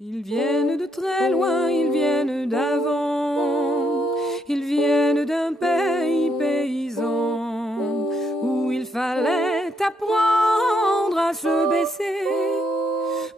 Ils viennent de très loin, ils viennent d'avant, ils viennent d'un pays paysan où il fallait apprendre à se baisser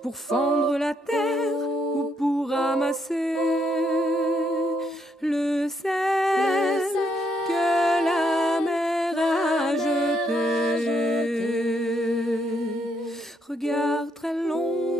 pour fendre la terre ou pour ramasser le sel que la mer a jeté. Regard très long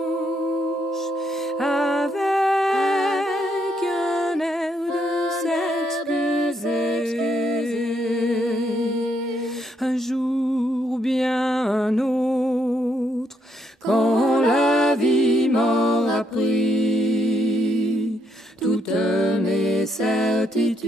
Certitudes,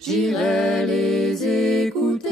j'irai les écouter,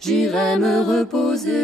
j'irai me reposer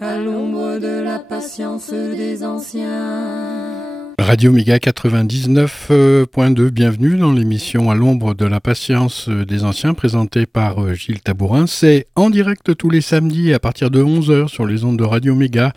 à l'ombre de la patience des anciens. Radio Méga 99.2, bienvenue dans l'émission À l'ombre de la patience des anciens présentée par euh, Gilles Tabourin. C'est en direct tous les samedis à partir de 11h sur les ondes de Radio Méga,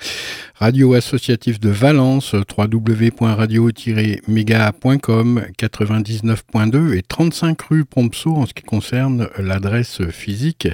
radio associative de Valence, www.radio-méga.com, 99.2 et 35 rue Prompso en ce qui concerne l'adresse physique.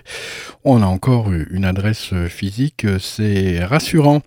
On a encore une adresse physique, c'est rassurant.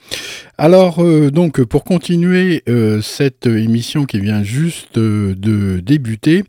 Alors, euh, donc, pour continuer euh, cette émission qui vient juste euh, de débuter,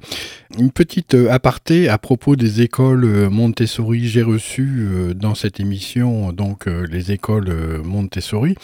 une petite aparté à propos des écoles Montessori. J'ai reçu dans cette émission donc les écoles Montessori.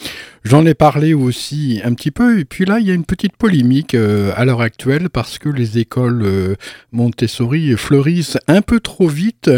J'en ai parlé aussi un petit peu, et puis là, il y a une petite polémique à l'heure actuelle parce que les écoles Montessori fleurissent un peu trop vite.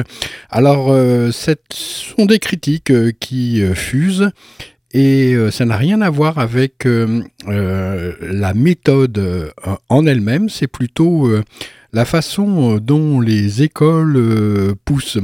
Alors, ce sont des critiques qui fusent. Et euh, ça n'a rien à voir avec euh, euh, la méthode en elle-même, c'est plutôt la façon dont les écoles poussent.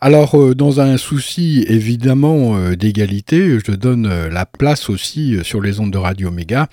Alors, dans un souci évidemment d'égalité, je donne la place aussi sur les ondes de Radio Méga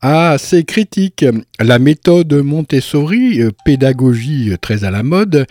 à ces critiques. La méthode Montessori, pédagogie très à la mode,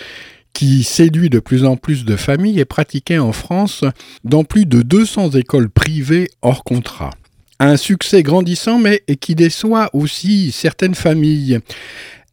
qui séduit de plus en plus de familles est pratiquée en France dans plus de 200 écoles privées hors contrat. Un succès grandissant mais qui déçoit aussi certaines familles.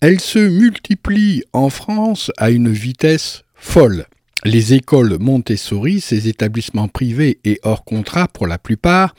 Elle se multiplie en France à une vitesse folle. Les écoles Montessori, ces établissements privés et hors contrat pour la plupart,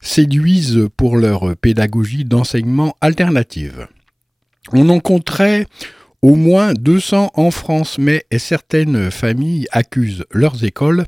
séduisent pour leur pédagogie d'enseignement alternative. On en compterait au moins 200 en France, mais certaines familles accusent leurs écoles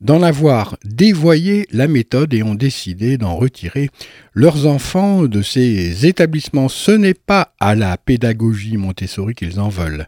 d'en avoir dévoyé la méthode et ont décidé d'en retirer leurs enfants de ces établissements. Ce n'est pas à la pédagogie Montessori qu'ils en veulent,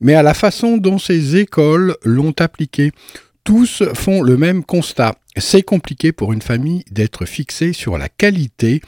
mais à la façon dont ces écoles l'ont appliquée. Tous font le même constat. C'est compliqué pour une famille d'être fixée sur la qualité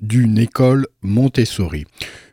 d'une école Montessori.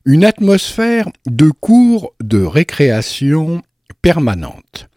Une atmosphère de cours de récréation permanente.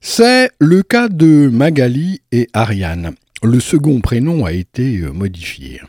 C'est le cas de Magali et Ariane. Le second prénom a été euh, modifié.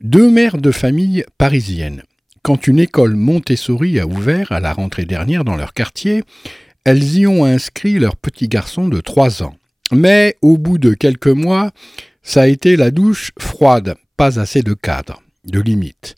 Deux mères de famille parisiennes. Quand une école Montessori a ouvert à la rentrée dernière dans leur quartier, elles y ont inscrit leur petit garçon de 3 ans. Mais au bout de quelques mois, ça a été la douche froide, pas assez de cadre, de limite.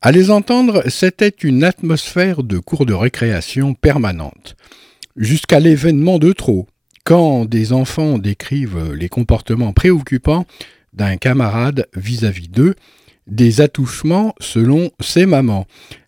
À les entendre, c'était une atmosphère de cours de récréation permanente jusqu'à l'événement de trop, quand des enfants décrivent les comportements préoccupants d'un camarade vis-à-vis d'eux, des attouchements selon ses mamans.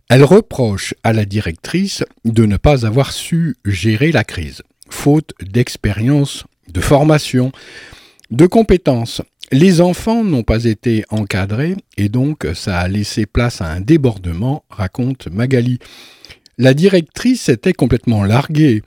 Elle reproche à la directrice de ne pas avoir su gérer la crise, faute d'expérience, de formation, de compétences. Les enfants n'ont pas été encadrés et donc ça a laissé place à un débordement, raconte Magali. La directrice était complètement larguée.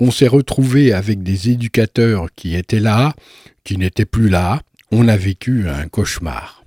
On s'est retrouvé avec des éducateurs qui étaient là, qui n'étaient plus là. On a vécu un cauchemar.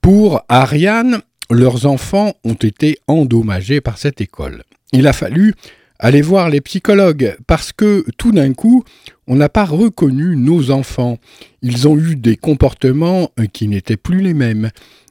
Pour Ariane, leurs enfants ont été endommagés par cette école. Il a fallu aller voir les psychologues, parce que tout d'un coup, on n'a pas reconnu nos enfants. Ils ont eu des comportements qui n'étaient plus les mêmes.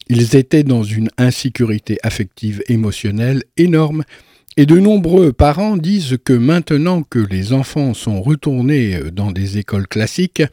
Ils étaient dans une insécurité affective émotionnelle énorme. Et de nombreux parents disent que maintenant que les enfants sont retournés dans des écoles classiques,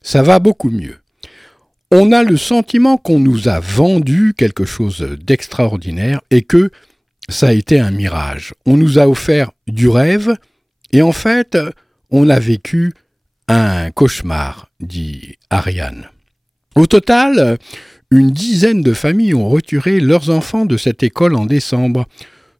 ça va beaucoup mieux. On a le sentiment qu'on nous a vendu quelque chose d'extraordinaire et que ça a été un mirage. On nous a offert du rêve et en fait, on a vécu un cauchemar, dit Ariane. Au total, une dizaine de familles ont retiré leurs enfants de cette école en décembre.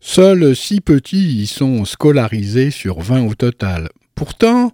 Seuls six petits y sont scolarisés sur vingt au total. Pourtant,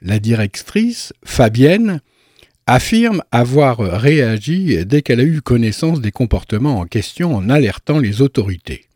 la directrice, Fabienne, affirme avoir réagi dès qu'elle a eu connaissance des comportements en question en alertant les autorités.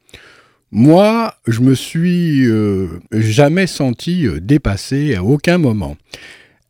Moi, je me suis euh, jamais senti euh, dépassé à aucun moment.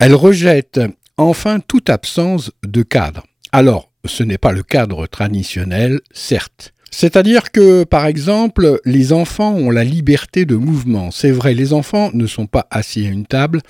Elle rejette enfin toute absence de cadre. Alors, ce n'est pas le cadre traditionnel, certes. C'est-à-dire que, par exemple, les enfants ont la liberté de mouvement. C'est vrai, les enfants ne sont pas assis à une table,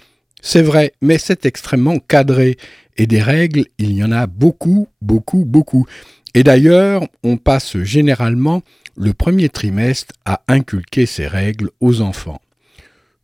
c'est vrai, mais c'est extrêmement cadré. Et des règles, il y en a beaucoup, beaucoup, beaucoup. Et d'ailleurs, on passe généralement le premier trimestre à inculquer ces règles aux enfants.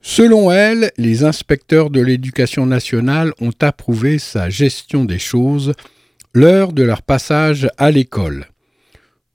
Selon elle, les inspecteurs de l'éducation nationale ont approuvé sa gestion des choses l'heure de leur passage à l'école.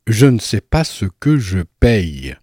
Je ne sais pas ce que je paye.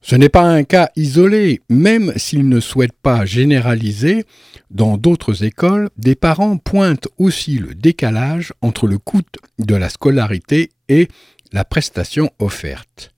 Ce n'est pas un cas isolé, même s'ils ne souhaitent pas généraliser, dans d'autres écoles, des parents pointent aussi le décalage entre le coût de la scolarité et la prestation offerte.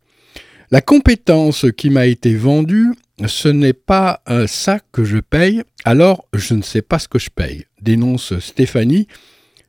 La compétence qui m'a été vendue, ce n'est pas ça que je paye, alors je ne sais pas ce que je paye, dénonce Stéphanie,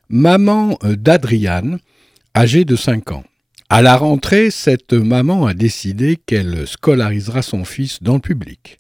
maman d'Adriane, âgée de 5 ans. À la rentrée, cette maman a décidé qu'elle scolarisera son fils dans le public.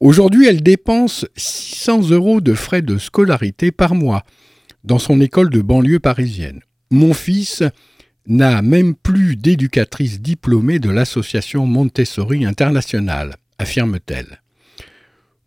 Aujourd'hui, elle dépense 600 euros de frais de scolarité par mois dans son école de banlieue parisienne. Mon fils n'a même plus d'éducatrice diplômée de l'association Montessori Internationale, affirme-t-elle.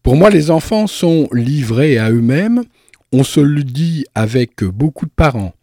Pour moi, les enfants sont livrés à eux-mêmes, on se le dit avec beaucoup de parents.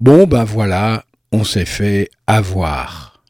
Bon, ben voilà, on s'est fait avoir.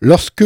Lorsque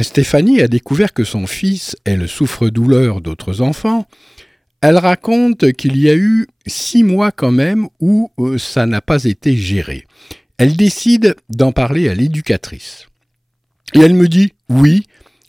Stéphanie a découvert que son fils est le souffre-douleur d'autres enfants, elle raconte qu'il y a eu six mois quand même où euh, ça n'a pas été géré. Elle décide d'en parler à l'éducatrice. Et elle me dit, oui,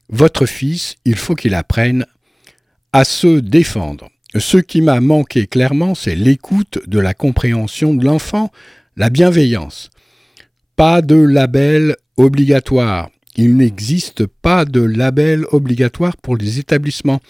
votre fils, il faut qu'il apprenne à se défendre. Ce qui m'a manqué clairement, c'est l'écoute de la compréhension de l'enfant, la bienveillance. Pas de label obligatoire. Il n'existe pas de label obligatoire pour les établissements.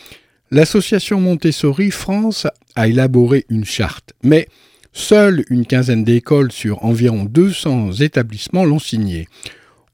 L'association Montessori France a élaboré une charte, mais seule une quinzaine d'écoles sur environ 200 établissements l'ont signée.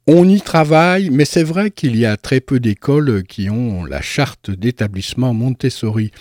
On y travaille, mais c'est vrai qu'il y a très peu d'écoles qui ont la charte d'établissement Montessori,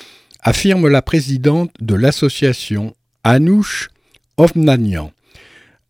affirme la présidente de l'association, Anouche Ovnanian.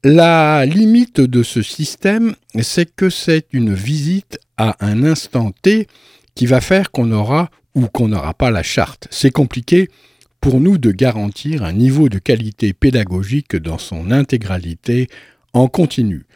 La limite de ce système, c'est que c'est une visite à un instant T qui va faire qu'on aura ou qu'on n'aura pas la charte. C'est compliqué pour nous de garantir un niveau de qualité pédagogique dans son intégralité en continu.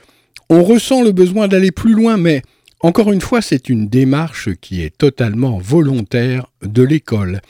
On ressent le besoin d'aller plus loin, mais encore une fois, c'est une démarche qui est totalement volontaire de l'école,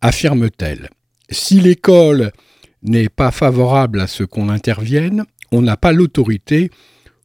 affirme-t-elle. Si l'école n'est pas favorable à ce qu'on intervienne, on n'a pas l'autorité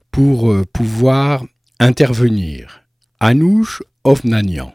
pour euh, pouvoir intervenir. Anouche Ovnanian.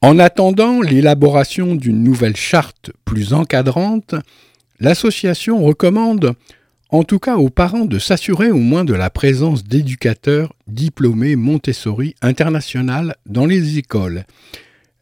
En attendant l'élaboration d'une nouvelle charte plus encadrante, l'association recommande en tout cas aux parents de s'assurer au moins de la présence d'éducateurs diplômés Montessori international dans les écoles.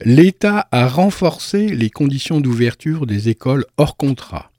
L'État a renforcé les conditions d'ouverture des écoles hors contrat.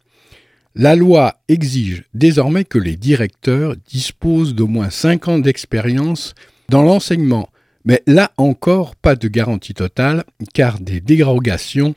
La loi exige désormais que les directeurs disposent d'au moins 5 ans d'expérience dans l'enseignement, mais là encore pas de garantie totale car des dérogations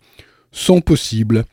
sont possibles.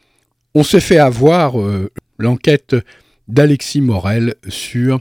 On s'est fait avoir euh, l'enquête d'Alexis Morel sur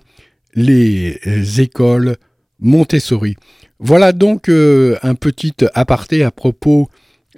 les écoles Montessori. Voilà donc euh, un petit aparté à propos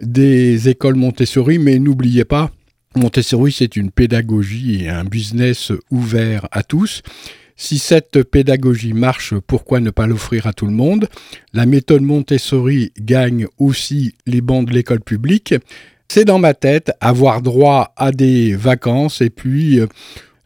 des écoles Montessori, mais n'oubliez pas, Montessori, c'est une pédagogie et un business ouvert à tous. Si cette pédagogie marche, pourquoi ne pas l'offrir à tout le monde? La méthode Montessori gagne aussi les bancs de l'école publique. C'est dans ma tête avoir droit à des vacances et puis euh,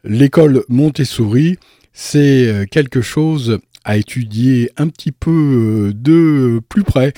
l'école Montessori, c'est euh, quelque chose à étudier un petit peu euh, de plus près.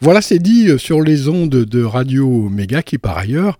Voilà, c'est dit sur les ondes de Radio Méga qui par ailleurs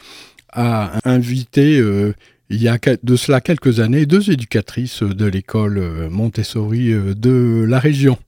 a invité il y a de cela quelques années deux éducatrices de l'école Montessori de la région.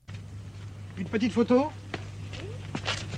Une petite photo,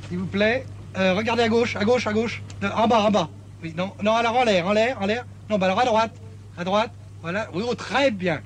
s'il vous plaît. Euh, regardez à gauche, à gauche, à gauche. en bas, en bas. Oui, non, non, alors en l'air, en l'air, en l'air. Non, bah alors à droite, à droite. Voilà. Oui, oh, très bien.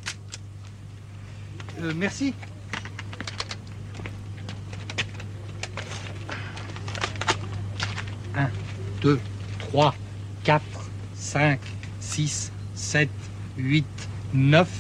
Euh, merci. Un, deux, trois, quatre, cinq, six, sept, huit, neuf,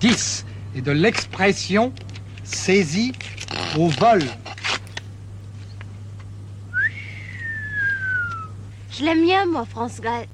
dix. Et de l'expression saisie au vol. Je l'aime bien, moi, France Gall.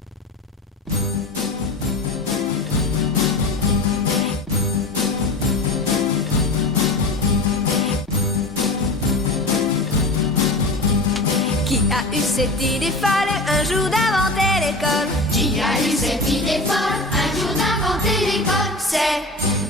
A eu cette idée folle un jour d'inventer l'école? Qui a eu cette idée folle un jour d'inventer l'école? C'est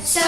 ce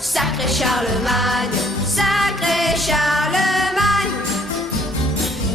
sacré Charlemagne, sacré Charlemagne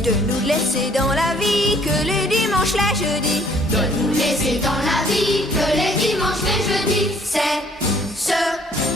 de nous laisser dans la vie que les dimanches, les jeudis. De nous laisser dans la vie que les dimanches, les jeudis. C'est ce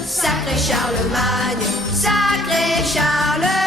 sacré Charlemagne, sacré Charlemagne.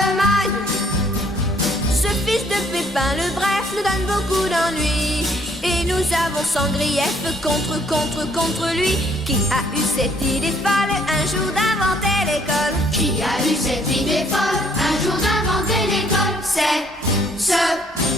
Fils de Pépin le Bref nous donne beaucoup d'ennuis. Et nous avons sans grief contre, contre, contre lui Qui a eu cette idée folle un jour d'inventer l'école Qui a eu cette idée folle un jour d'inventer l'école C'est ce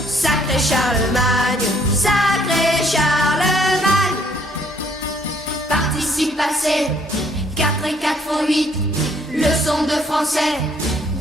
sacré Charlemagne, sacré Charlemagne. Participe passé, 4 et 4 font 8. Leçon de français,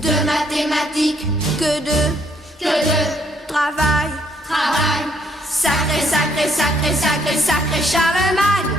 de mathématiques, que de, que travail, travail. Sacré, sacré, sacré, sacré, sacré Charlemagne.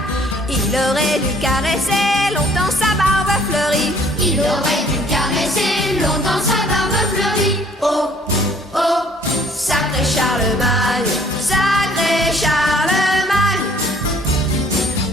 Il aurait dû caresser longtemps sa barbe fleurie. Il aurait dû caresser longtemps sa barbe fleurie. Oh, oh, sacré Charlemagne, sacré Charlemagne.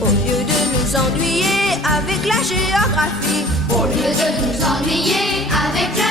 Au lieu de nous ennuyer avec la géographie, au lieu de nous ennuyer avec la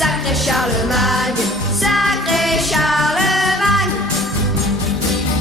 sacré Charlemagne, sacré Charlemagne.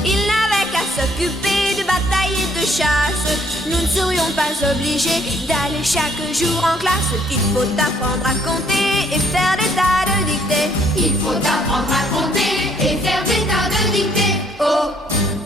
Il n'avait qu'à s'occuper de bataille et de chasse. Nous ne serions pas obligés d'aller chaque jour en classe. Il faut apprendre à compter et faire des tas de dictées. Il faut apprendre à compter et faire des tas de dictées. Oh,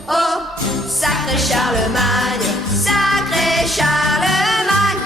oh, sacré Charlemagne, sacré Charlemagne.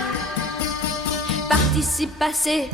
Participe passé,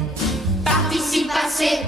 participe passé.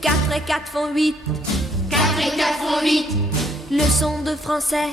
4 et 4 font 8. 4 et 4 font 8. Leçon de français.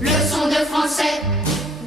Leçon de français.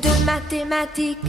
De mathématiques.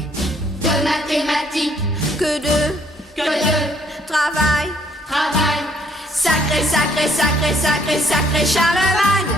De mathématiques. Que de. Que de. Travail. Travail. Sacré, sacré, sacré, sacré, sacré Charlemagne.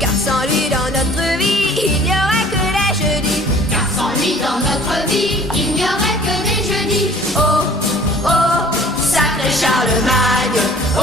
Car sans lui dans notre vie, il n'y aurait que les jeudis. Car sans lui dans notre vie, il n'y aurait que des jeudis. Oh, sacré Charlemagne. Oh,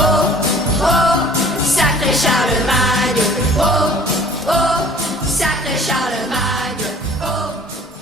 oh, sacré Charlemagne. Oh, oh, sacré Charlemagne. Oh,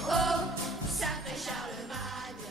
oh, sacré Charlemagne.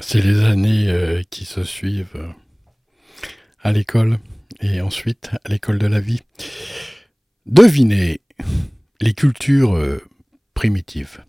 C'est les années euh, qui se suivent à l'école et ensuite à l'école de la vie. Devinez les cultures euh, primitives.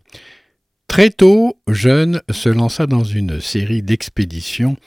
Très tôt, Jeune se lança dans une série d'expéditions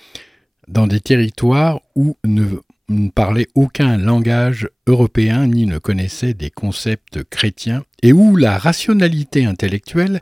dans des territoires où ne, ne parlait aucun langage européen ni ne connaissait des concepts chrétiens et où la rationalité intellectuelle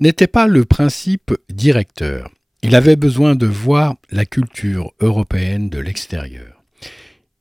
n'était pas le principe directeur. Il avait besoin de voir la culture européenne de l'extérieur.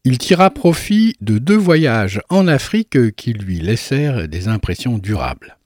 il tira profit de deux voyages en Afrique qui lui laissèrent des impressions durables.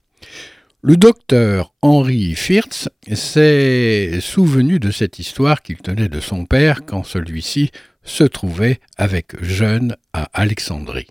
Le docteur Henri Firtz s'est souvenu de cette histoire qu'il tenait de son père quand celui-ci se trouvait avec Jeune à Alexandrie.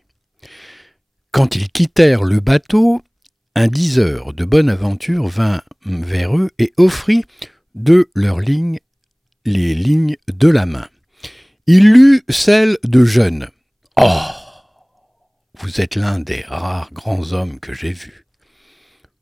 Quand ils quittèrent le bateau, un diseur de bonne aventure vint vers eux et offrit de leurs lignes les lignes de la main. Il lut celle de Jeune. Oh Vous êtes l'un des rares grands hommes que j'ai vus.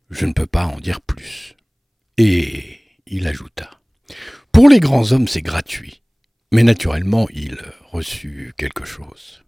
Je ne peux pas en dire plus. Et il ajouta. Pour les grands hommes, c'est gratuit. Mais naturellement, il reçut quelque chose.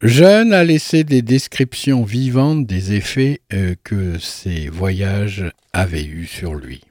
Jeune a laissé des descriptions vivantes des effets euh, que ses voyages avaient eus sur lui.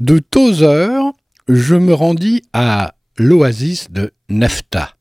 De Tozer, je me rendis à l'oasis de Nefta.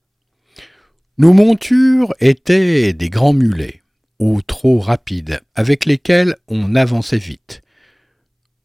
Nos montures étaient des grands mulets ou trop rapides, avec lesquels on avançait vite.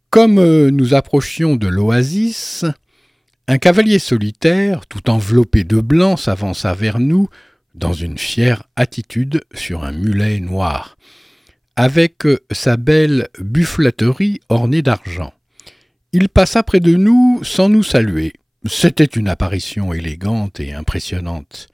Comme euh, nous approchions de l'oasis, un cavalier solitaire, tout enveloppé de blanc, s'avança vers nous dans une fière attitude sur un mulet noir, avec euh, sa belle buffleterie ornée d'argent. Il passa près de nous sans nous saluer. C'était une apparition élégante et impressionnante.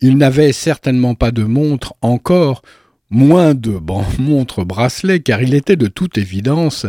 Il n'avait certainement pas de montre encore, moins de montre bracelet, car il était de toute évidence,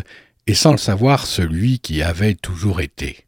et sans le savoir, celui qui avait toujours été.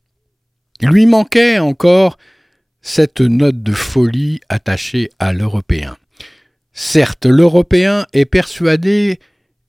Il lui manquait encore cette note de folie attachée à l'Européen. Certes, l'Européen est persuadé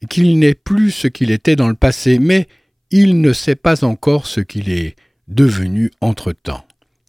qu'il n'est plus ce qu'il était dans le passé, mais il ne sait pas encore ce qu'il est devenu entre-temps.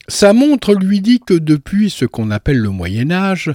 Sa montre lui dit que depuis ce qu'on appelle le Moyen Âge,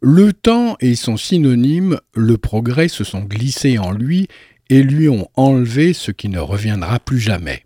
le temps et son synonyme, le progrès, se sont glissés en lui et lui ont enlevé ce qui ne reviendra plus jamais.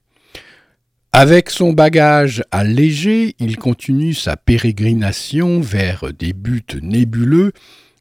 Avec son bagage allégé, il continue sa pérégrination vers des buts nébuleux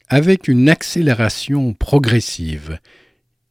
avec une accélération progressive.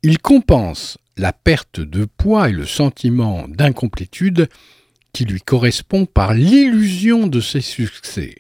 Il compense la perte de poids et le sentiment d'incomplétude qui lui correspond par l'illusion de ses succès.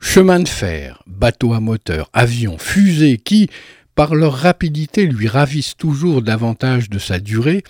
Chemin de fer, bateaux à moteur, avions, fusées qui, par leur rapidité, lui ravissent toujours davantage de sa durée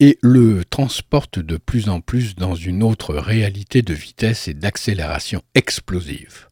et le transportent de plus en plus dans une autre réalité de vitesse et d'accélération explosive.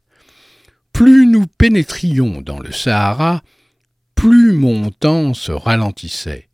Plus nous pénétrions dans le Sahara, plus mon temps se ralentissait.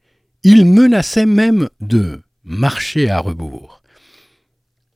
Il menaçait même de marcher à rebours.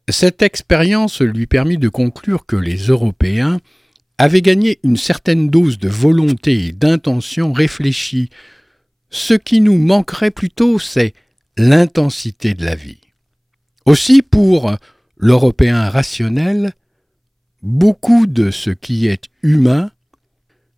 Cette expérience lui permit de conclure que les Européens avaient gagné une certaine dose de volonté et d'intention réfléchie. Ce qui nous manquerait plutôt, c'est l'intensité de la vie. Aussi, pour l'Européen rationnel, beaucoup de ce qui est humain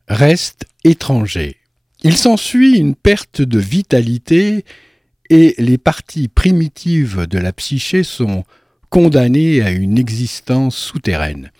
reste étranger. Il s'ensuit une perte de vitalité et les parties primitives de la psyché sont condamné à une existence souterraine.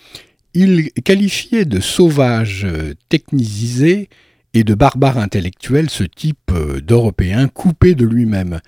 Il qualifiait de sauvage technicisé et de barbare intellectuel ce type d'Européen coupé de lui-même.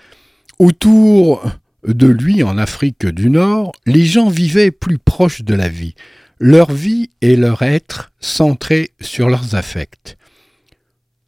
Autour de lui, en Afrique du Nord, les gens vivaient plus proches de la vie, leur vie et leur être centrés sur leurs affects.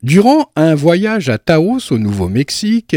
Durant un voyage à Taos au Nouveau-Mexique,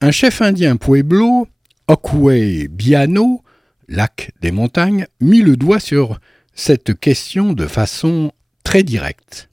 un chef indien pueblo, Okwe Biano, lac des montagnes, mit le doigt sur cette question de façon très directe.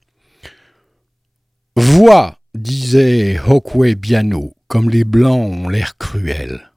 Vois, disait Hawkway Biano, comme les Blancs ont l'air cruels.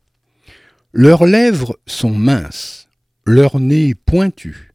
Leurs lèvres sont minces, leurs nez pointus,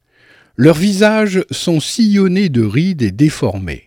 leurs visages sont sillonnés de rides et déformés.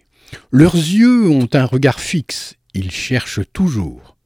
Leurs yeux ont un regard fixe, ils cherchent toujours.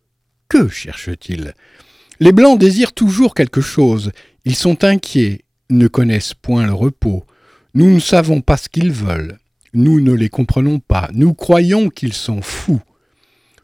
Que cherchent-ils? Les Blancs désirent toujours quelque chose, ils sont inquiets, ne connaissent point le repos. Nous ne savons pas ce qu'ils veulent. Nous ne les comprenons pas. Nous croyons qu'ils sont fous.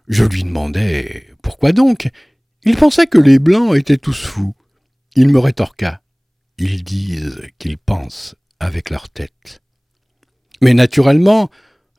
Je lui demandais pourquoi donc? Il pensait que les Blancs étaient tous fous. Il me rétorqua. Ils disent qu'ils pensent avec leur tête. Mais naturellement,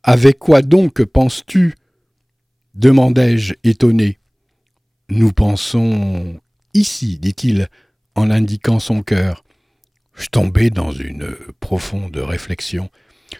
avec quoi donc penses-tu demandai-je étonné. Nous pensons ici, dit-il, en indiquant son cœur. Je tombais dans une profonde réflexion.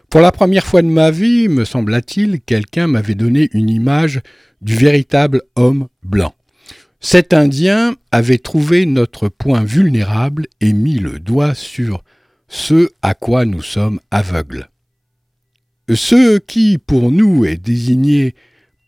Pour la première fois de ma vie, me sembla-t-il, quelqu'un m'avait donné une image du véritable homme blanc. Cet Indien avait trouvé notre point vulnérable et mis le doigt sur ce à quoi nous sommes aveugles. Ce qui, pour nous, est désigné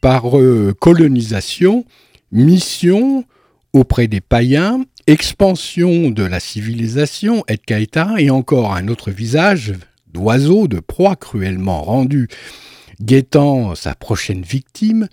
par euh, colonisation, mission auprès des païens, expansion de la civilisation, etc., et encore un autre visage d'oiseau, de proie cruellement rendu, guettant sa prochaine victime,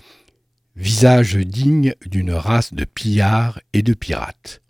visage digne d'une race de pillards et de pirates.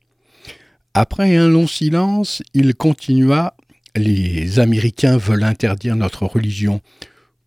Après un long silence, il continua Les Américains veulent interdire notre religion.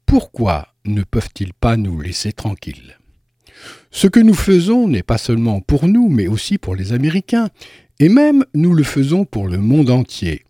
Pourquoi ne peuvent-ils pas nous laisser tranquilles? Ce que nous faisons n'est pas seulement pour nous, mais aussi pour les Américains, et même nous le faisons pour le monde entier.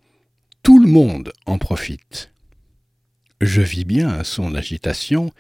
Tout le monde en profite. Je vis bien à son agitation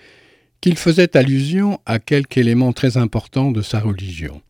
qu'il faisait allusion à quelque élément très important de sa religion.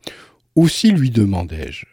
Aussi lui demandai-je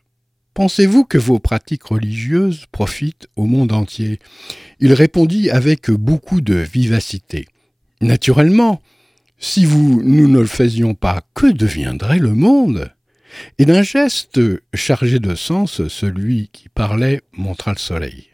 Pensez-vous que vos pratiques religieuses profitent au monde entier? Il répondit avec beaucoup de vivacité. Naturellement, si vous, nous ne le faisions pas, que deviendrait le monde? Et d'un geste chargé de sens, celui qui parlait montra le soleil.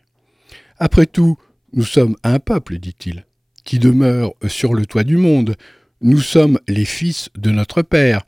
Après tout, nous sommes un peuple, dit-il, qui demeure sur le toit du monde. Nous sommes les fils de notre Père.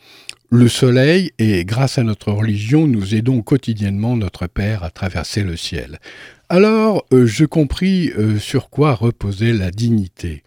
Le soleil, et grâce à notre religion, nous aidons quotidiennement notre Père à traverser le ciel. Alors euh, je compris euh, sur quoi reposait la dignité.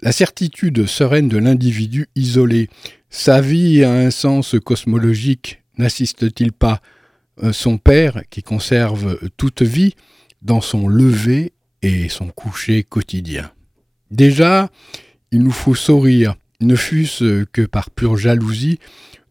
La certitude sereine de l'individu isolé. Sa vie a un sens cosmologique, n'assiste-t-il pas euh, son Père, qui conserve toute vie, dans son lever et son coucher quotidien? Déjà, il nous faut sourire, ne fût-ce que par pure jalousie,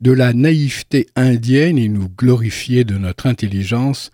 de la naïveté indienne et nous glorifier de notre intelligence,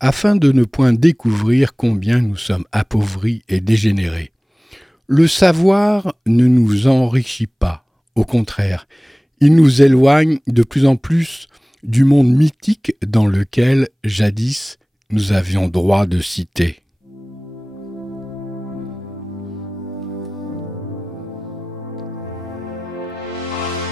afin de ne point découvrir combien nous sommes appauvris et dégénérés. Le savoir ne nous enrichit pas, au contraire, il nous éloigne de plus en plus du monde mythique dans lequel, jadis, nous avions droit de citer.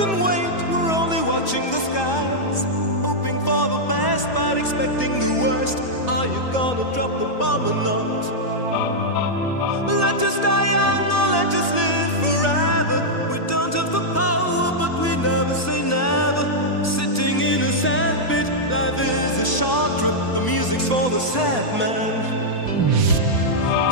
can wait.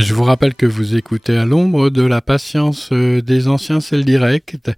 Je vous rappelle que vous écoutez à l'ombre de la patience euh, des anciens, c'est le direct.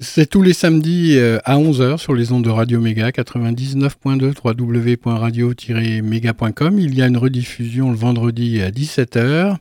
C'est tous les samedis euh, à 11h sur les ondes de Radio Méga 99.2 www.radio-méga.com. Il y a une rediffusion le vendredi à 17h.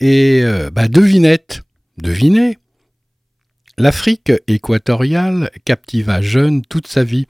Et euh, bah, devinette, devinez, l'Afrique équatoriale captiva jeune toute sa vie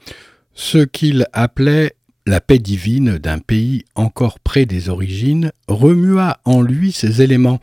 ce qu'il appelait la paix divine d'un pays encore près des origines remua en lui ces éléments,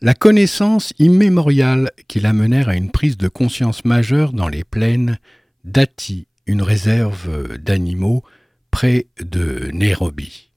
la connaissance immémoriale qui l'amenèrent à une prise de conscience majeure dans les plaines d'Ati, une réserve d'animaux près de Nairobi.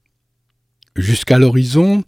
Jusqu'à l'horizon,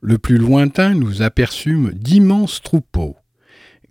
le plus lointain, nous aperçûmes d'immenses troupeaux,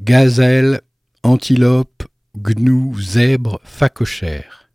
gazelles, antilopes, gnous, zèbres, phacochères,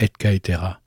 etc.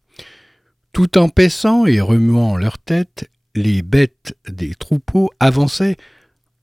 Tout en paissant et remuant leur tête, les bêtes des troupeaux avançaient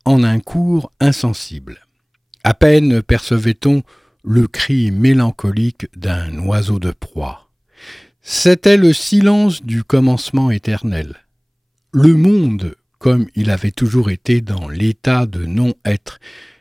en un cours insensible. À peine percevait-on le cri mélancolique d'un oiseau de proie. C'était le silence du commencement éternel. Le monde, comme il avait toujours été dans l'état de non-être,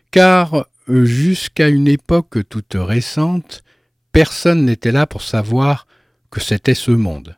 car jusqu'à une époque toute récente, personne n'était là pour savoir que c'était ce monde.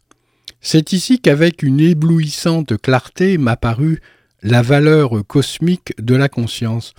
C'est ici qu'avec une éblouissante clarté m'apparut la valeur cosmique de la conscience.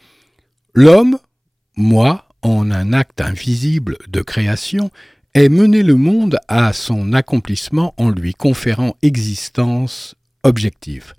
L'homme, moi, en un acte invisible de création, est mené le monde à son accomplissement en lui conférant existence objective.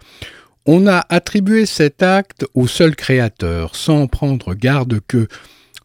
On a attribué cet acte au seul Créateur, sans prendre garde que,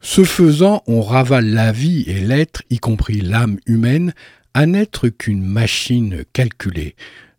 ce faisant, on ravale la vie et l'être, y compris l'âme humaine, à n'être qu'une machine calculée,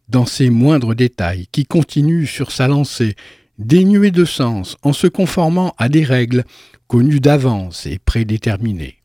dans ses moindres détails, qui continue sur sa lancée, dénuée de sens, en se conformant à des règles connues d'avance et prédéterminées.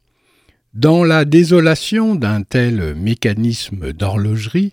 Dans la désolation d'un tel mécanisme d'horlogerie,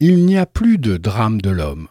il n'y a plus de drame de l'homme,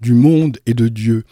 du monde et de Dieu,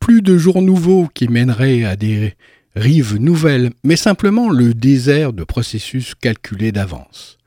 plus de jours nouveaux qui mèneraient à des rives nouvelles, mais simplement le désert de processus calculés d'avance.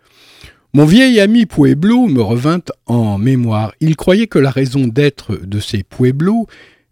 Mon vieil ami Pueblo me revint en mémoire. Il croyait que la raison d'être de ces Pueblos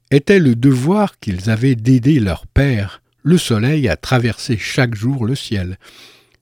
était le devoir qu'ils avaient d'aider leur père, le soleil, à traverser chaque jour le ciel.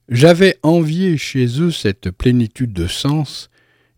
J'avais envié chez eux cette plénitude de sens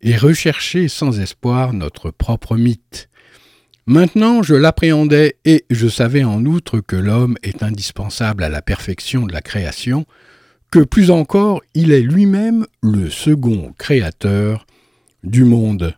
et recherché sans espoir notre propre mythe. Maintenant je l'appréhendais et je savais en outre que l'homme est indispensable à la perfection de la création, que plus encore il est lui-même le second créateur du monde.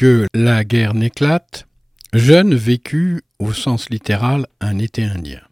Que la guerre n'éclate, Jeune vécut, au sens littéral, un été indien.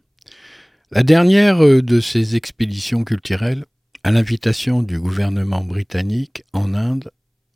La dernière de ces expéditions culturelles, à l'invitation du gouvernement britannique en Inde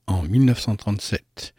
en 1937.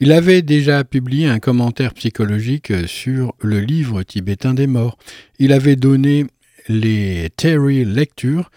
Il avait déjà publié un commentaire psychologique sur le livre tibétain des morts. Il avait donné les Terry Lectures,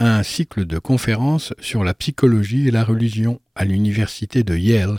un cycle de conférences sur la psychologie et la religion à l'université de Yale.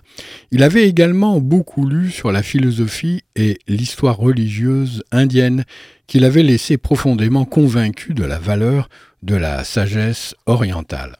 Il avait également beaucoup lu sur la philosophie et l'histoire religieuse indienne, qu'il avait laissé profondément convaincu de la valeur de la sagesse orientale.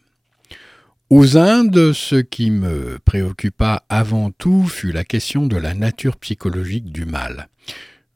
Aux Indes, ce qui me préoccupa avant tout fut la question de la nature psychologique du mal.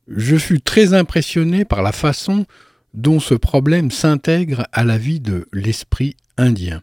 Je fus très impressionné par la façon dont ce problème s'intègre à la vie de l'esprit indien.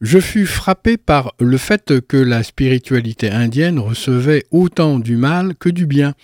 Je fus frappé par le fait que la spiritualité indienne recevait autant du mal que du bien.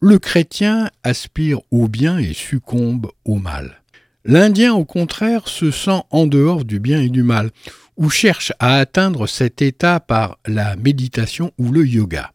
Le chrétien aspire au bien et succombe au mal. L'Indien, au contraire, se sent en dehors du bien et du mal, ou cherche à atteindre cet état par la méditation ou le yoga.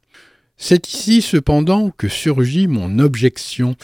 C'est ici cependant que surgit mon objection.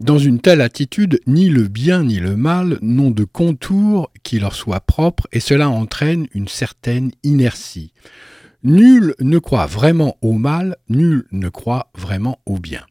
Dans une telle attitude, ni le bien ni le mal n'ont de contour qui leur soit propre, et cela entraîne une certaine inertie. Nul ne croit vraiment au mal, nul ne croit vraiment au bien.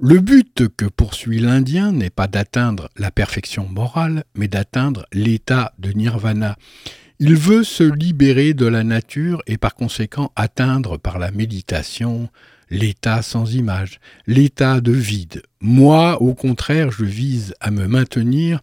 Le but que poursuit l'Indien n'est pas d'atteindre la perfection morale, mais d'atteindre l'état de nirvana. Il veut se libérer de la nature et par conséquent atteindre par la méditation l'état sans image, l'état de vide. Moi, au contraire, je vise à me maintenir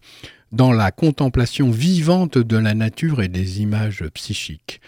dans la contemplation vivante de la nature et des images psychiques.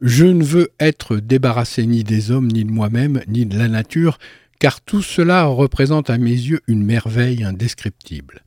Je ne veux être débarrassé ni des hommes, ni de moi-même, ni de la nature, car tout cela représente à mes yeux une merveille indescriptible.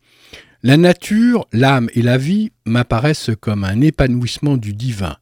La nature, l'âme et la vie m'apparaissent comme un épanouissement du divin.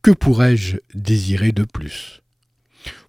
Que pourrais-je désirer de plus?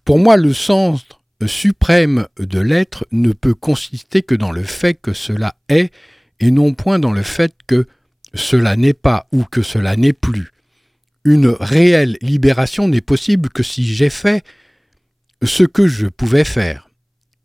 Pour moi, le centre suprême de l'être ne peut consister que dans le fait que cela est, et non point dans le fait que cela n'est pas ou que cela n'est plus. Une réelle libération n'est possible que si j'ai fait ce que je pouvais faire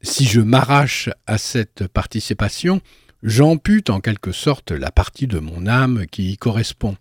si je m'arrache à cette participation, j'ampute en quelque sorte la partie de mon âme qui y correspond.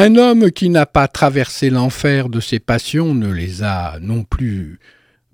Un homme qui n'a pas traversé l'enfer de ses passions ne les a non plus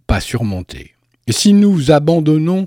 pas surmontées. Si nous abandonnons,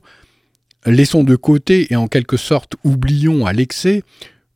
laissons de côté et en quelque sorte oublions à l'excès,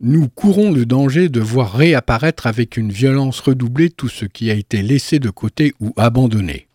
nous courons le danger de voir réapparaître avec une violence redoublée tout ce qui a été laissé de côté ou abandonné.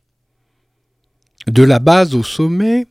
De la base au sommet,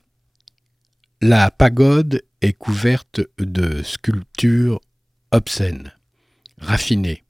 la pagode est couverte de sculptures obscènes, raffinées.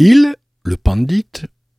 Il, le pandit,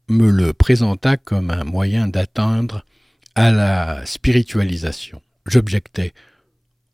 me le présenta comme un moyen d'atteindre à la spiritualisation. J'objectais,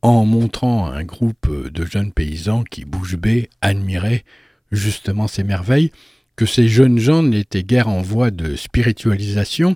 en montrant un groupe de jeunes paysans qui, bouche admiraient justement ces merveilles, que ces jeunes gens n'étaient guère en voie de spiritualisation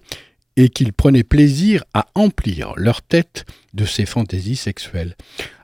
et qu'ils prenaient plaisir à emplir leur tête de ces fantaisies sexuelles.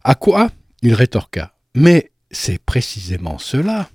À quoi il rétorqua Mais c'est précisément cela.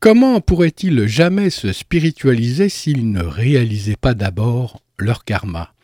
Comment pourrait-il jamais se spiritualiser s'il ne réalisait pas d'abord leur karma?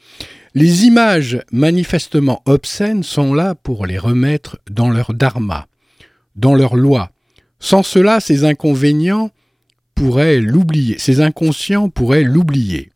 Les images manifestement obscènes sont là pour les remettre dans leur dharma, dans leur loi. Sans cela, ces inconvénients pourraient l'oublier, ces inconscients pourraient l'oublier.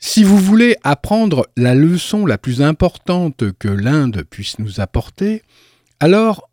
Si vous voulez apprendre la leçon la plus importante que l'Inde puisse nous apporter, alors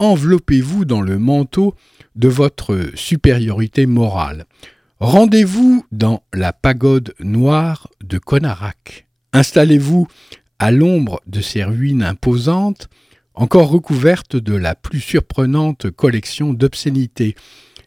enveloppez-vous dans le manteau de votre supériorité morale. Rendez-vous dans la pagode noire de Konarak. Installez-vous à l'ombre de ces ruines imposantes, encore recouvertes de la plus surprenante collection d'obscénités.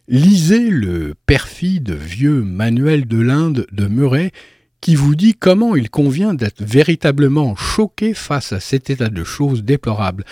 Lisez le perfide vieux manuel de l'Inde de Murray qui vous dit comment il convient d'être véritablement choqué face à cet état de choses déplorable.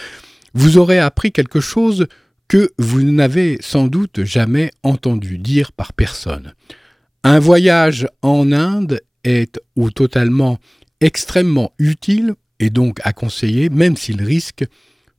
Vous aurez appris quelque chose que vous n'avez sans doute jamais entendu dire par personne. Un voyage en Inde est ou totalement extrêmement utile et donc à conseiller, même s'il risque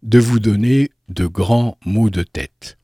de vous donner de grands maux de tête.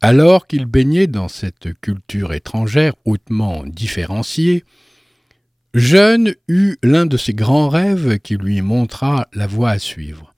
Alors qu'il baignait dans cette culture étrangère hautement différenciée, Jeune eut l'un de ses grands rêves qui lui montra la voie à suivre.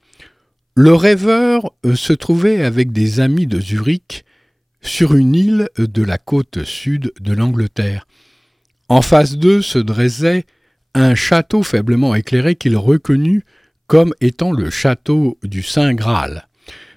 Le rêveur euh, se trouvait avec des amis de Zurich sur une île de la côte sud de l'Angleterre. En face d'eux se dressait un château faiblement éclairé qu'il reconnut comme étant le château du Saint Graal.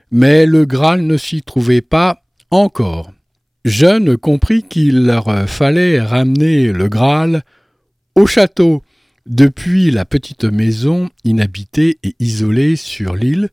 Mais le Graal ne s'y trouvait pas encore. Jeune comprit qu'il leur fallait ramener le Graal au château, depuis la petite maison inhabitée et isolée sur l'île,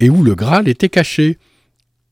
et où le Graal était caché.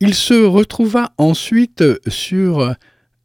Il se retrouva ensuite sur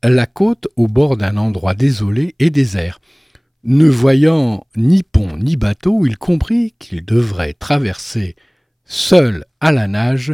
la côte au bord d'un endroit désolé et désert. Ne voyant ni pont ni bateau, il comprit qu'il devrait traverser seul à la nage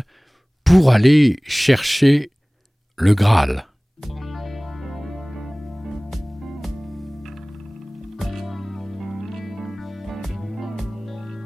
pour aller chercher le Graal.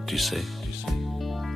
Tu sais,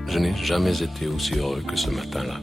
je n'ai jamais été aussi heureux que ce matin-là.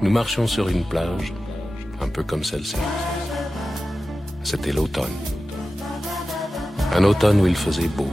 Nous marchions sur une plage, un peu comme celle-ci. C'était l'automne. Un automne où il faisait beau.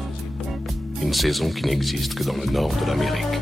Une saison qui n'existe que dans le nord de l'Amérique.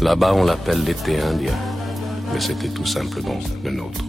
Là-bas, on l'appelle l'été indien, mais c'était tout simplement le nôtre.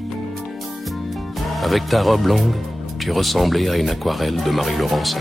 Avec ta robe longue, tu ressemblais à une aquarelle de Marie Laurencin.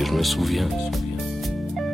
Et je me souviens,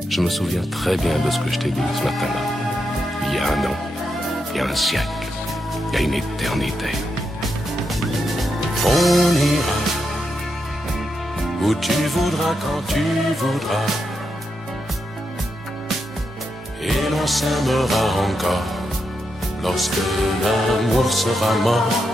je me souviens très bien de ce que je t'ai dit ce matin-là. Il y a un an, il y a un siècle, il y a une éternité. On ira où tu voudras quand tu voudras. Et l'on s'aimera encore lorsque l'amour sera mort.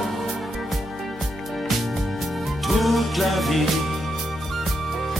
Toute la vie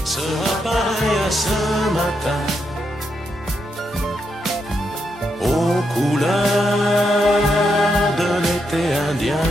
sera pareil à ce matin aux couleurs de l'été indien.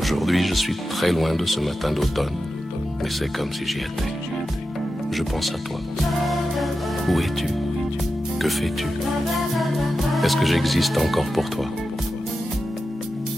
Aujourd'hui, je suis très loin de ce matin d'automne, mais c'est comme si j'y étais. Je pense à toi. Où es-tu? Que fais-tu? Est-ce que j'existe encore pour toi?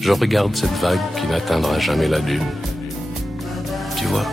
Je regarde cette vague qui n'atteindra jamais la dune. Tu vois,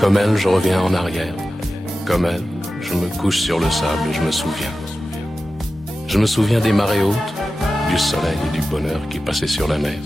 comme elle, je reviens en arrière. Comme elle, je me couche sur le sable et je me souviens. Je me souviens des marées hautes, du soleil et du bonheur qui passaient sur la mer.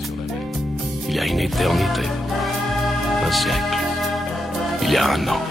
Il y a une éternité, un siècle, il y a un an.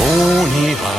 On ira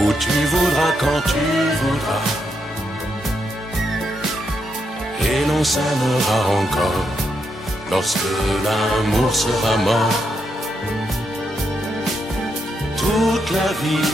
où tu voudras quand tu voudras et l'on s'aimera encore lorsque l'amour sera mort. Toute la vie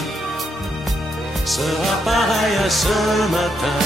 sera pareille à ce matin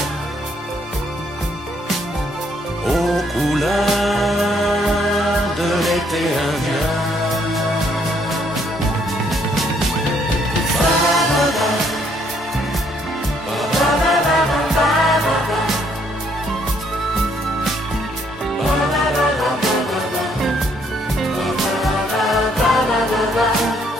aux couleurs de l'été indien.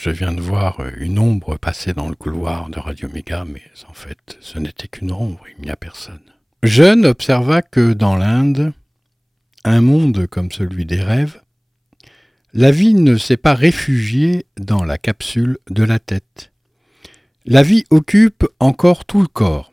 Je viens de voir une ombre passer dans le couloir de Radio Méga, mais en fait, ce n'était qu'une ombre, il n'y a personne. Jeune observa que dans l'Inde, un monde comme celui des rêves, la vie ne s'est pas réfugiée dans la capsule de la tête. La vie occupe encore tout le corps.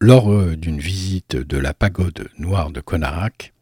Lors euh, d'une visite de la pagode noire de Konarak,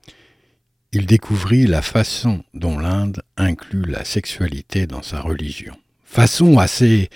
il découvrit la façon dont l'Inde inclut la sexualité dans sa religion, façon assez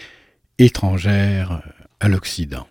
étrangère à l'Occident.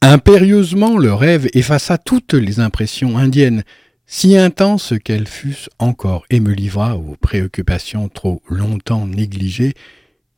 Impérieusement, le rêve effaça toutes les impressions indiennes, si intenses qu'elles fussent encore, et me livra aux préoccupations trop longtemps négligées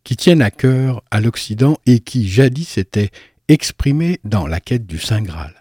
qui tiennent à cœur à l'Occident et qui jadis étaient exprimées dans la quête du Saint Graal,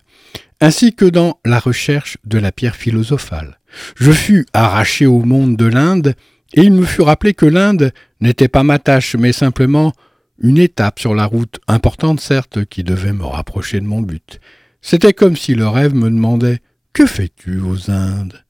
ainsi que dans la recherche de la pierre philosophale. Je fus arraché au monde de l'Inde, et il me fut rappelé que l'Inde n'était pas ma tâche, mais simplement une étape sur la route, importante certes, qui devait me rapprocher de mon but. C'était comme si le rêve me demandait Que fais-tu aux Indes?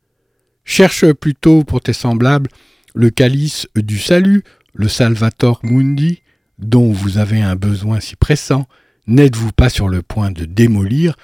Cherche plutôt pour tes semblables le calice du salut, le Salvator Mundi, dont vous avez un besoin si pressant. N'êtes-vous pas sur le point de démolir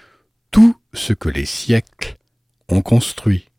tout ce que les siècles ont construit?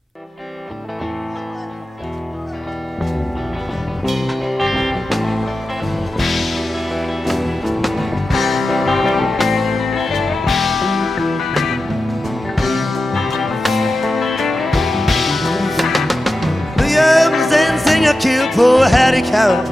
Killed poor Hattie Carroll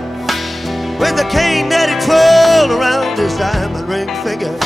with a cane that he twirled around his diamond ring finger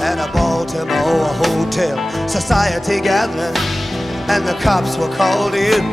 at a Baltimore hotel society gathering. And the cops were called in,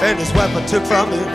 and his weapon took from him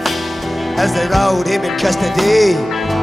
as they rode him in custody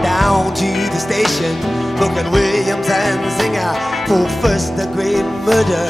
down to the station. Booking Williams and Zinger for first degree murder.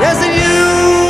Yes, and you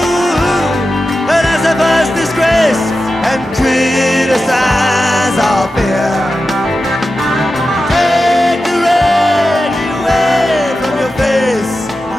us disgrace and criticize our fear. Take the away from your face.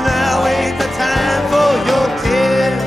Now ain't the time for your tears.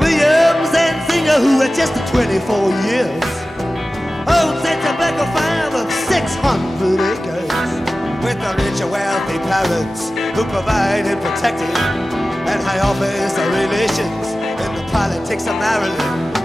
Williams and Singer, who had just 24 years owns wealthy parents who provide and and high office relations in the politics of Maryland.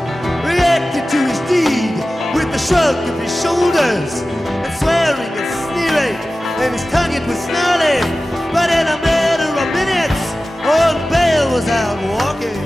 Reacted to his deed with a shrug of his shoulders and swearing and sneering. And his tongue it was snarling. But in a matter of minutes old Bale was out walking.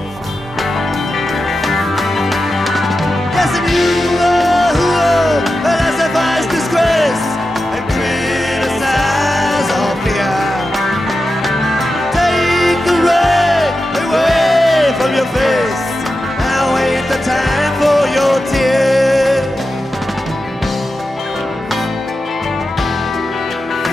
Yes and you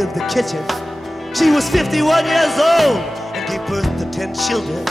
of the kitchen. She was 51 years old and gave birth to ten children.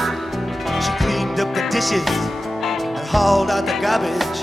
She cleaned up the dishes and hauled out the garbage.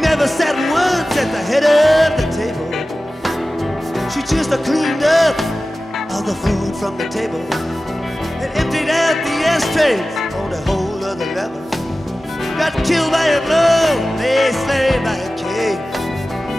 Never sat once at the head of the table. She just cleaned up all the food from the table and emptied out the ashtrays on a whole other level. Got killed by a blow, lay slain by a king.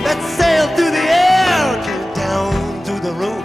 That sailed through the air, the roof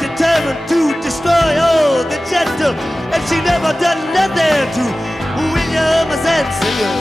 determined to destroy all the gentle, and she never done nothing to William Zanzibar.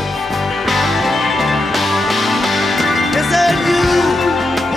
Yes, and you,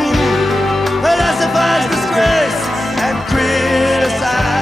ooh, philosophize disgrace and criticize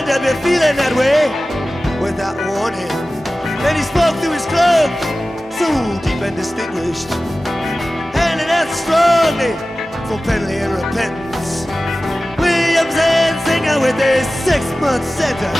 just happened to be feeling that way without warning. And he spoke through his cloak, so deep and distinguished, and that strongly for penalty and repentance. Williams and Singer with a six-month sentence.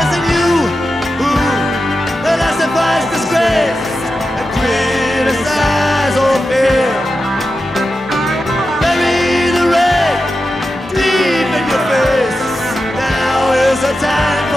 And you who philosophize disgrace and criticize or fear. Time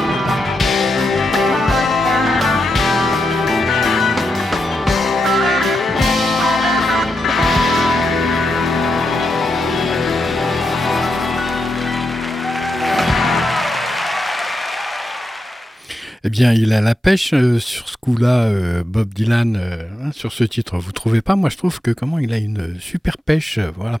bien, il a la pêche euh, sur ce coup-là, euh, Bob Dylan, euh, hein, sur ce titre. Vous trouvez pas? Moi, je trouve que comment il a une super pêche, voilà.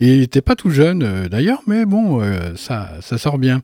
Il était pas tout jeune, d'ailleurs, mais bon, ça, ça sort bien.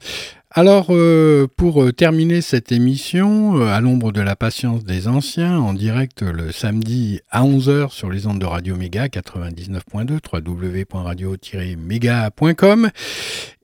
Alors, euh, pour euh, terminer cette émission, euh, à l'ombre de la patience des anciens, en direct le samedi à 11h sur les ondes de Radio Méga 99.2, www.radio-méga.com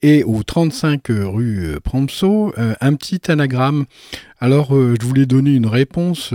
et au 35 rue Prompso, euh, un petit anagramme. Alors, je voulais donner une réponse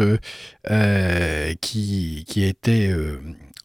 qui, qui était...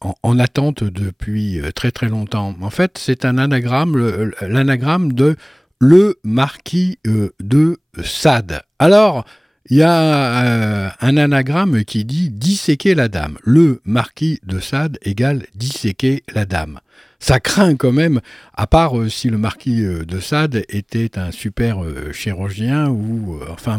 en, en attente depuis très très longtemps. En fait, c'est un anagramme, l'anagramme de le marquis euh, de Sade. Alors, il y a euh, un anagramme qui dit disséquer la dame. Le marquis de Sade égale disséquer la dame. Ça craint quand même, à part euh, si le marquis euh, de Sade était un super chirurgien ou... enfin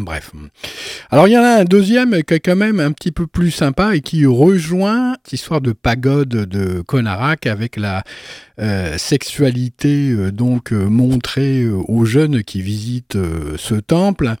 bref. Alors il y en a un deuxième qui est quand même un petit peu plus sympa et qui rejoint cette histoire de pagode de Conarac avec la sexualité donc montrée aux jeunes qui visitent ce temple.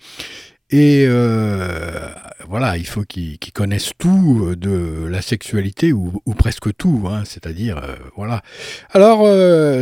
Et euh, voilà, il faut qu'ils connaissent tout euh, de la sexualité ou, presque tout, hein, c'est-à-dire euh, voilà. Alors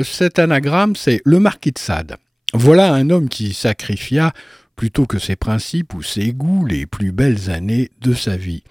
cet anagramme, c'est le marquis de Sade. Voilà un homme qui sacrifia plutôt que ses principes ou ses goûts les plus belles années de sa vie.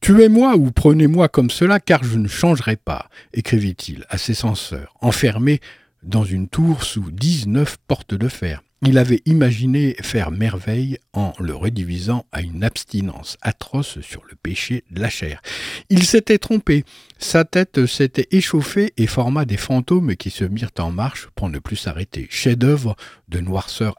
Tuez-moi ou prenez-moi comme cela, car je ne changerai pas, écrivit-il à ses censeurs, enfermé dans une tour sous dix-neuf portes de fer. Il avait imaginé faire merveille en le redivisant à une abstinence atroce sur le péché de la chair. Il s'était trompé, sa tête s'était échauffée et forma des fantômes qui se mirent en marche pour ne plus s'arrêter. Chef-d'œuvre de noirceur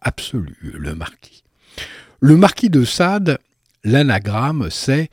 absolue, le marquis. Le marquis de Sade, l'anagramme, c'est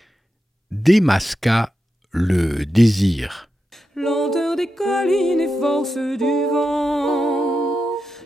démasqua le désir. lenteur des collines et force du vent,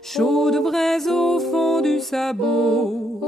chaude braise au fond du sabot,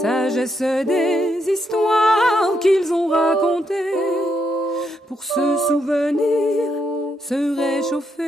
sagesse des histoires qu'ils ont racontées, pour se souvenir, se réchauffer.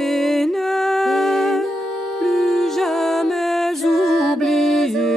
Et ne plus jamais oublier.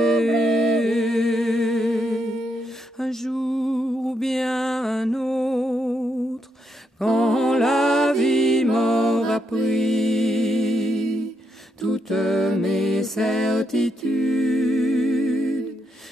Un jour ou bien un autre, quand la vie m'aura pris toutes mes certitudes,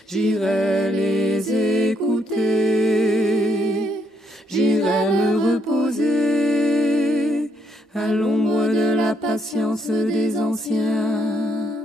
j'irai les écouter, j'irai me reposer à l'ombre de la patience des anciens.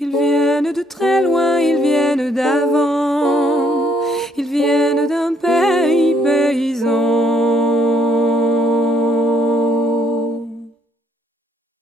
Ils viennent de très loin, ils viennent d'avant, ils viennent d'un pays paysan.